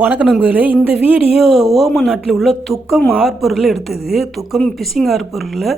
வணக்கம் நண்பர்களே. இந்த வீடியோ ஓமன் நாட்டில் உள்ள துக்கம் ஆர்பொருளில் எடுத்தது. துக்கம் பிசிங் ஆர்பொருளில்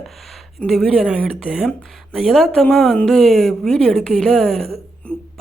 இந்த வீடியோ நான் எடுத்தேன். நான் யதார்த்தமாக வந்து வீடியோ எடுக்கையில்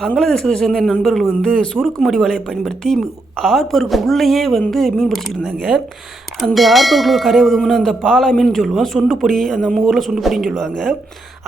பங்களாதேசத்தை சேர்ந்த நண்பர்கள் வந்து சுருக்குமடி வலையை பயன்படுத்தி ஆர்பருக்கு உள்ளேயே வந்து மீன் பிடிச்சிருந்தாங்க. அந்த ஆர்பருக்குள்ள கரை ஒதுங்கின அந்த பாலா மீன் சொல்லுவோம் சுண்டுப்பொடி அந்த நம்ம ஊரில் சுண்டுப்பொடின்னு சொல்லுவாங்க.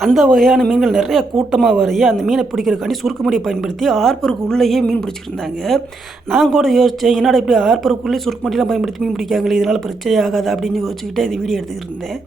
அந்த வகையான மீன்கள் நிறைய கூட்டமாக வரைய அந்த மீனை பிடிக்கிறதுக்காண்டி சுருக்குமடியை பயன்படுத்தி ஆர்பருக்கு உள்ளேயே மீன் பிடிச்சிருந்தாங்க. நான் கூட யோசித்தேன் என்னடா இப்படி ஆர்பருக்குள்ளே சுருக்குமடியெலாம் பயன்படுத்தி மீன் பிடிக்காங்களே இதனால் பிரச்சனை ஆகாதா அப்படின்னு யோசிச்சுக்கிட்டே இது வீடியோ எடுத்துக்கிட்டு இருந்தேன்.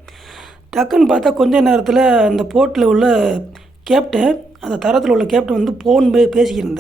டக்குன்னு பார்த்தா கொஞ்ச நேரத்தில் அந்த போட்டில் உள்ள கேப்டன் அந்த தரத்தில் உள்ள கேப்டன் வந்து ஃபோன் பே பேசிக்கிட்டு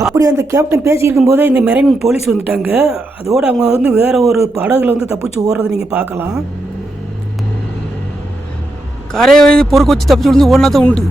அப்படி அந்த கேப்டன் பேசியிருக்கும் போதே இந்த மெரைன் போலீஸ் வந்துட்டாங்க. அதோடு அவங்க வந்து வேற ஒரு படகுல வந்து தப்பிச்சு ஓடுறதை நீங்கள் பார்க்கலாம். கரையை வைத்து பொறுக்க வச்சு தப்பிச்சு விழுந்து ஓடினா தான் உண்டு.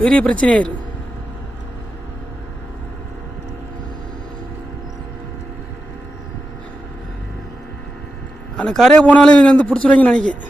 பெரிய பிரச்சனையாயிரு ஆனால் கரையை போனாலும் இவங்க வந்து பிடிச்சிருவாங்கன்னு நினைக்கிறேன்.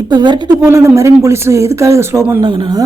இப்போ விரட்டிட்டு போன அந்த மெரைன் போலீஸ் எதுக்காக ஸ்லோ பண்ணாங்கன்னா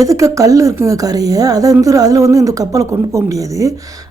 எதுக்க கல் இருக்குங்க கரையை? அதை வந்து அதில் வந்து இந்த கப்பலை கொண்டு போக முடியாது.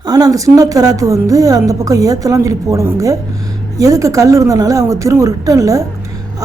ஆனால் அந்த சின்ன தராத்து வந்து அந்த பக்கம் ஏற்றலாம்னு சொல்லி போனவங்க எதுக்க கல் இருந்தனால அவங்க திரும்ப ரிட்டனில்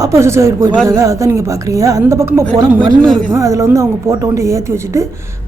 ஆப்போசிட் சைடு போயிட்டாங்க அதான் நீங்கள் பார்க்குறீங்க அந்த பக்கமாக போனால் மண் இருக்கும். அதில் வந்து அவங்க போட்ட வண்டி ஏற்றி வச்சுட்டு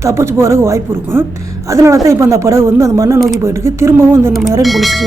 தப்பிச்சு போகிறதுக்கு வாய்ப்பு இருக்கும். அதனால தான் இப்போ அந்த படகு வந்து அந்த மண்ணை நோக்கி போயிட்டுருக்கு திரும்பவும் இந்த மெரைன் போலீஸ்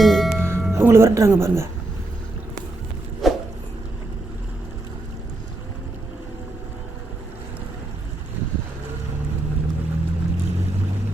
அவங்களை விரட்டுறாங்க பாருங்கள்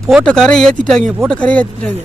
போட்ட கரையை ஏற்றிட்டாங்க போட்ட கரையை ஏற்றிட்டாங்க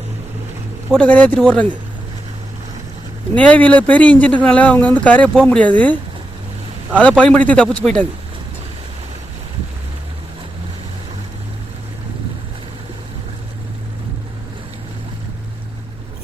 போட்ட கரையை ஏற்றிட்டு ஓடுறாங்க. நேவியில் பெரிய இன்ஜின் இருக்கனால அவங்க வந்து கரையை போக முடியாது. அதை பயன்படுத்தி தப்பிச்சு போயிட்டாங்க.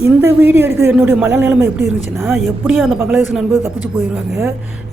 இந்த வீடியோ எடுக்கிற என்னுடைய மழை நிலைமை எப்படி இருந்துச்சுன்னா எப்படியும் அந்த பங்களாதேஷ் நண்பர் தப்பிச்சு போயிடுவாங்க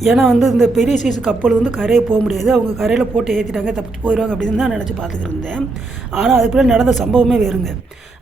ஏன்னா வந்து இந்த பெரிய சைஸ் கப்பல் வந்து கரையை போக முடியாது. அவங்க கரையில் போட்டு ஏற்றிட்டாங்க தப்பிச்சு போயிடுவாங்க அப்படின்னு தான் நினச்சி பார்த்துக்கிருந்தேன் ஆனால் அதுக்குள்ளே நடந்த சம்பவமே வேறுங்க.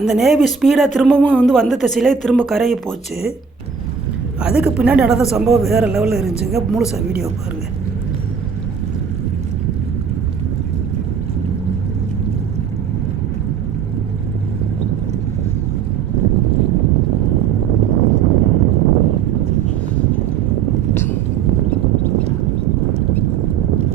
அந்த நேவி ஸ்பீடாக திரும்பவும் வந்து வந்த திசையிலே திரும்ப கரையை போச்சு. அதுக்கு பின்னாடி நடந்த சம்பவம் வேறு லெவலில் இருந்துச்சுங்க. முழுசாக வீடியோ பாருங்கள்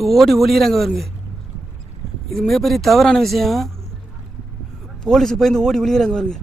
ஓடி ஒழிகிறாங்க பாருங்க. இது மிகப்பெரிய தவறான விஷயம். போலீஸுக்கு பயந்து ஓடி ஒழிகிறாங்க பாருங்க.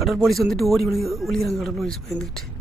கடல் போலீஸ் வந்துட்டு ஓடி ஒளி ஒழிகிறாங்க கடல் போலீஸ் பயந்துக்கிட்டு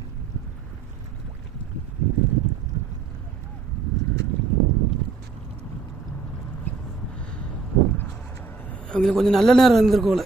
அவங்களுக்கு கொஞ்சம் நல்ல நேரம் இருந்திருக்கோல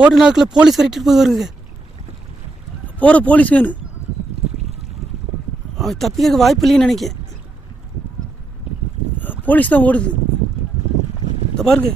ஓடு நாட்களில் போலீஸ் கரெக்டிட்டு போய் வருங்க. போகிற போலீஸ் வேணும். அவன் தப்பிக்க வாய்ப்பு இல்லைன்னு நினைக்கிறேன். போலீஸ் தான் ஓடுது. இந்த பாருங்க.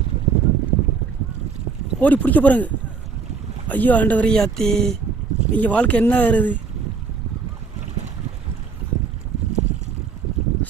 ஓடி பிடிக்க போகிறாங்க ஐயோ ஆண்டவரே யாத்தி. நீங்கள் வாழ்க்கை என்ன ஆகுறது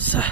ச.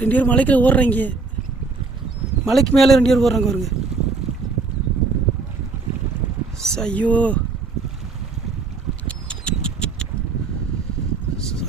ரெண்டு பேரும் மலைக்கில் ஓடுறாங்க. மலைக்கு மேலே ரெண்டு பேர் ஓடுறாங்க வருங்க ஐயோ.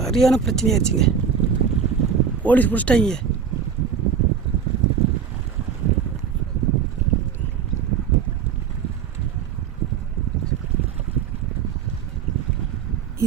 சரியான பிரச்சனையாச்சுங்க. போலீஸ் பிடிச்சிட்டாங்க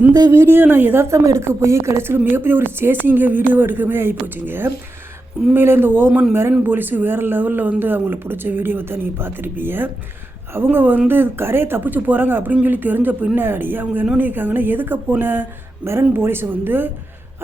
இந்த வீடியோ நான் யதார்த்தமாக எடுக்க போய் கடைசியில் மிகப்பெரிய ஒரு சேசிங்க வீடியோ எடுக்கிற மாதிரி ஆகிப்போச்சுங்க உண்மையில் இந்த ஓமன் மெரன் போலீஸு வேறு லெவலில் வந்து அவங்கள பிடிச்ச வீடியோவை தான் நீங்கள் பார்த்துருப்பீங்க. அவங்க வந்து கரையை தப்பிச்சு போகிறாங்க அப்படின்னு சொல்லி தெரிஞ்ச பின்னாடி அவங்க என்ன பண்ணியிருக்காங்கன்னா எதுக்க போன மெரன் போலீஸை வந்து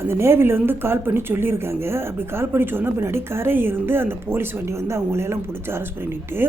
அந்த நேவிலேருந்து கால் பண்ணி சொல்லியிருக்காங்க. அப்படி கால் பண்ணி சொன்ன பின்னாடி கரை இருந்து அந்த போலீஸ் வண்டி வந்து அவங்களையெல்லாம் பிடிச்சி அரெஸ்ட் பண்ணிட்டு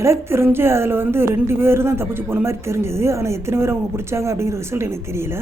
எனக்கு தெரிஞ்சு அதில் வந்து ரெண்டு பேர் தான் தப்பிச்சு போன மாதிரி தெரிஞ்சது. ஆனால் எத்தனை பேர் அவங்க பிடிச்சாங்க அப்படிங்கிற ரிசல்ட் எனக்கு தெரியல.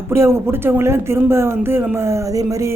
அப்படி அவங்க பிடிச்சவங்களெல்லாம் திரும்ப வந்து நம்ம அதே மாதிரி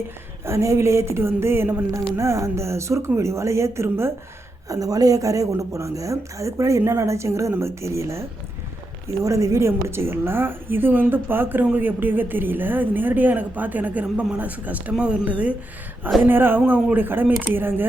நேவியில் ஏற்றிட்டு வந்து என்ன பண்ணாங்கன்னா அந்த சுருக்கும் வீடு வலையே திரும்ப அந்த வலையை கரையை கொண்டு போனாங்க. அதுக்கு முன்னாடி என்ன நடந்துச்சுங்கிறது நமக்கு தெரியல. இதோட இந்த வீடியோ முடிச்சுக்கலாம். இது வந்து பார்க்குறவங்களுக்கு எப்படி இருக்க தெரியல. இது நேரடியாக எனக்கு பார்த்து எனக்கு ரொம்ப மனசு கஷ்டமாக இருந்தது. அதே நேரம் அவங்க அவங்களுடைய கடமையை செய்கிறாங்க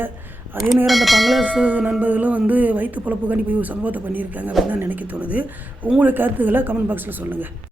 அதே நேரம் அந்த பங்களாசு நண்பர்களும் வந்து வயிற்று பொழப்புக்காண்டி போய் ஒரு சம்பவத்தை பண்ணியிருக்காங்க அப்படின்னு தான் நினைக்க தோணுது. உங்களுடைய கருத்துக்களை கமெண்ட் பாக்ஸில் சொல்லுங்கள்